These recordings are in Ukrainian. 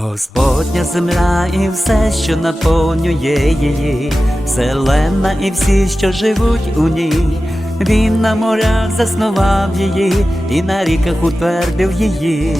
Господня земля і все, що наповнює її, Вселенна і всі, що живуть у ній. Він на морях заснував її і на ріках утвердив її.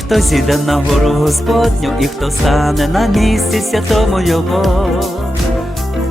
Хто зійде на гору Господню, і хто стане на місці святому Його,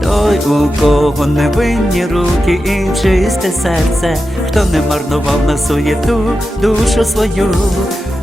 той, у кого невинні руки і чисте серце, хто не марнував на суєту душу свою,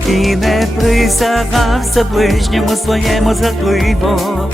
і не присягався ближньому своєму зрадливо,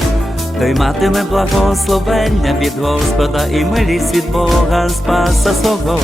той матиме благословення від Господа і милість від Бога Спаса свого.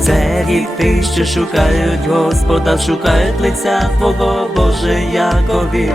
Це діти, що шукають Господа, шукають лиця Твого, Боже Якові.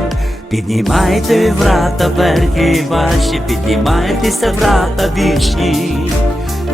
Піднімайте врата верхи ваші, піднімайтеся врата вічні,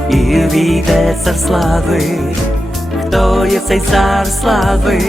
і війде цар слави, хто є цей цар слави,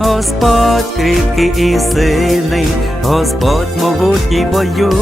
Господь кріпкий і сильний, Господь могутній бою.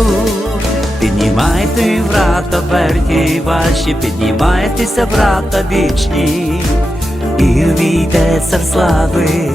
Піднімайте врата верхи ваші, піднімайтеся врата вічні, і війде цар слави,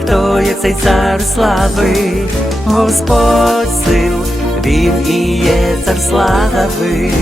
хто є цей цар слави, Господь сил, він і є цар слави.